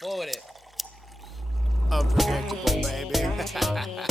Forward it. Unpredictable, baby.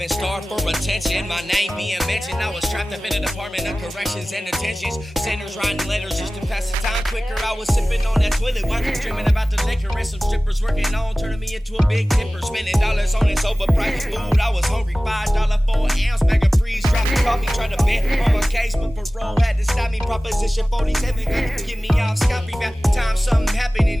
Starved for attention, my name being mentioned. I was trapped up in the Department of Corrections and Detentions. Sinners writing letters just to pass the time quicker. I was sipping on that toilet wine, dreaming about the liquor and some strippers working on, turning me into a big tipper. Spending dollars on this overpriced food. I was hungry, five dollar for an ounce bag of freeze. Dropping coffee, trying to bet on my case, but parole had to stop me. Proposition 47 couldn't get me off scot free. Time something happened in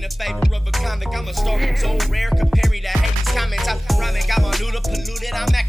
the favor of a convict. I'm a star so rare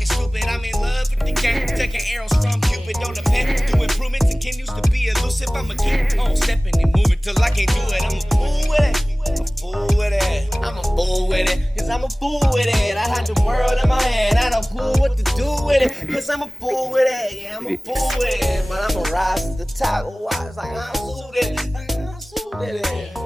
stupid. I'm in love with the game. Taking arrows from Cupid. Don't depend. Do improvement continues to be elusive. I'ma keep on stepping and moving till I can't do it. I'm a fool with it. I'm a fool with it. I'm a fool with it. Cause I'm a fool with it. I had the world in my hand. I don't know what to do with it. Cause I'm a fool with it. Yeah, I'm a fool with it. But I'ma rise to the top. Oh, I was like, I'm suited. I'm suited.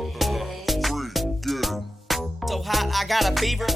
So hot, I got a fever.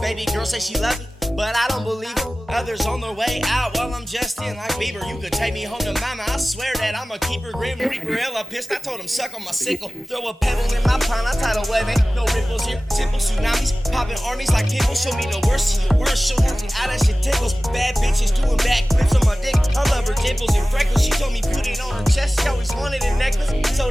Baby girl say she love me, but I don't believe her. Others on their way out while I'm just in like Bieber. You could take me home to mama. I swear that I'm a keeper. Grim Reaper, Ella pissed. I told him suck on my sickle. Throw a pebble in my pond. I tidal webbing. No ripples here. Simple tsunamis. Popping armies like pimples. Show me the worst. Worst show me how that shit tickles. Bad bitches doing backflips on my dick. I love her dimples and freckles. She told me put it on her chest. She always wanted a necklace. So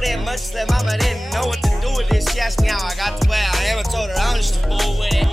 damn much that mama didn't know what to do with this. She asked me how I got the way I am. I told her I'm just a fool with it.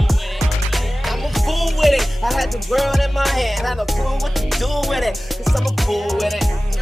I had the world in my hand. I don't know what to do with it. Cause I'm a fool with it.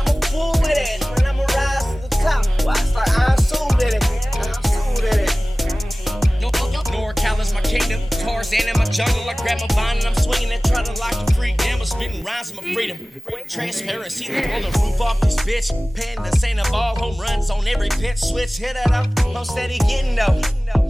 Kingdom. Tarzan in my jungle. I grab my vine and I'm swinging and try to lock the freak. Damn, I'm spitting rhymes of my freedom. Transparency, let blow the roof off this bitch. Pen the Saint of all home runs on every pitch. Switch, hit it up. I'm steady getting though.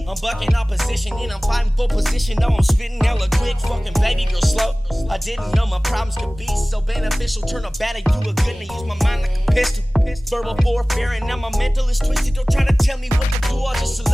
I'm bucking opposition and I'm fighting for position. Though I'm spitting hella quick, fucking baby girl slow. I didn't know my problems could be so beneficial. Turn a bad at you a good and use my mind like a pistol. Verbal warfare and now my mental is twisted. Don't try to tell me what to do, I'll just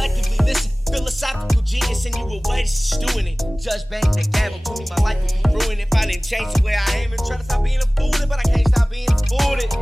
topical genius and you were waste doing it. Judge bang the gavel to me, my life would be ruined if I didn't change where I am and try to stop being a fool, but I can't stop being a fool. I'm it,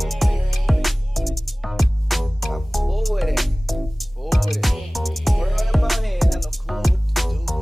my hands, I cool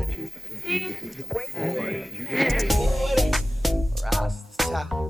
it. It.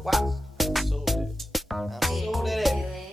Watch, I'm sold it. I'm sold it.